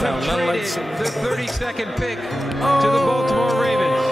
Ravens have traded the 32nd pick to the Baltimore Ravens.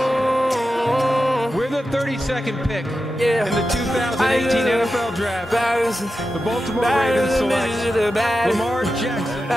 We're the 32nd pick in the 2018 NFL Draft. The Baltimore Ravens select Lamar Jackson.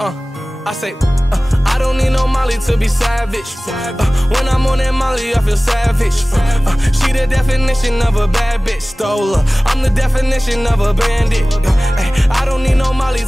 Uh, I say, uh, I don't need no Molly to be savage. Uh, when I'm on that Molly, I feel savage. Uh, uh, she the definition of a bad bitch, stole her. I'm the definition of a bandit.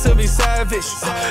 To be savage.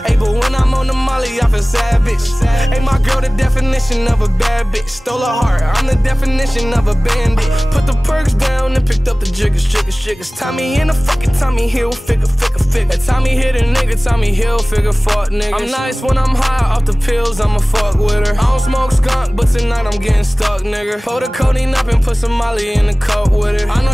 Hey, but when I'm on the Molly, I feel savage. Hey, my girl, the definition of a bad bitch, stole a heart. I'm the definition of a bandit. Put the Percs down and picked up the jiggers, jiggers, jiggers. Tommy in the fucking Tommy Hilfiger, figure, figure. Tommy hit a nigga, Tommy Hilfiger, fuck niggas. I'm nice when I'm high off the pills, I'ma fuck with her. I don't smoke skunk, but tonight I'm getting stuck, nigga. Pull the codeine up and put some Molly in the cup with her. I know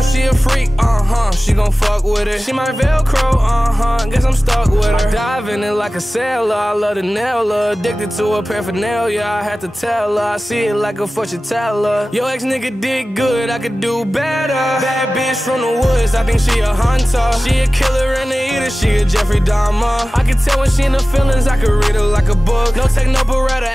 she a freak, uh huh, she gon' fuck with it. She my Velcro, uh huh, guess I'm stuck with her. I dive in it like a sailor, I love the nail her. Addicted to her paraphernalia, I had to tell her. I see it like a fortune teller. Yo, ex nigga did good, I could do better. Bad bitch from the woods, I think she a hunter. She a killer and a eater, she a Jeffrey Dahmer. I can tell when she in the feelings, I could read her like a book. No tech, no beretta,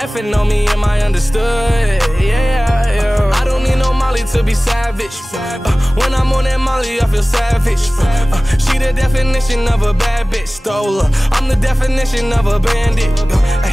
effing on me, am I understood? Yeah, yeah. I don't need no Molly to be savage. Uh, when I'm on that Molly, I feel savage. Uh, she the definition of a bad bitch, stole her. I'm the definition of a bandit. Uh,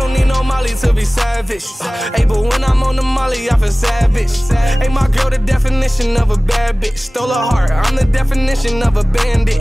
don't need no Molly to be savage. Hey, but when I'm on the Molly, I feel savage. Hey, my girl, the definition of a bad bitch, stole her heart. I'm the definition of a bandit.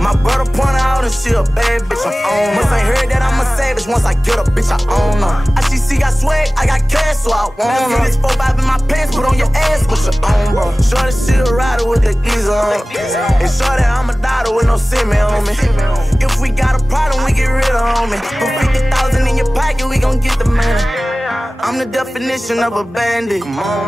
My brother point out and she a bad bitch, I own her. Must ain't heard that I'm a savage. Once I get a bitch, I own her. I see C got swag, I got cash, so I want her. See this 4-5 in my pants, put on your ass, what you own, bro. Shorty, she a rider with the geezer on. And shorty, I'm a daughter with no semen on me. If we got a problem, we get I'm the definition of a bandit.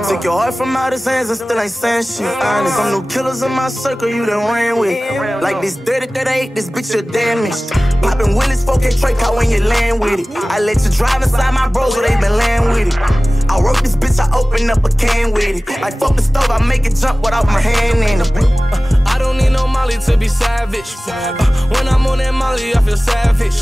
Took your heart from out his hands and still ain't saying shit. Honest, some new killers in my circle you done ran with. Like this 30 38, this bitch you damaged. Poppin' Willis 4K Trey car when you land with it. I let you drive inside my bros where they been land with it. I wrote this bitch, I open up a can with it. Like fuck the stove, I make it jump without my hand in it. I don't need no Molly to be savage. Uh, when I'm on that Molly, I feel savage.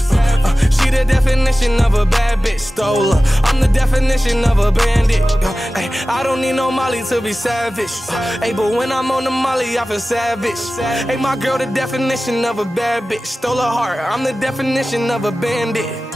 Uh, the definition of a bad bitch, stole her. I'm the definition of a bandit. Uh, ay, I don't need no Molly to be savage. Uh, hey, but when I'm on the Molly, I feel savage. Hey, my girl, the definition of a bad bitch, stole her heart. I'm the definition of a bandit.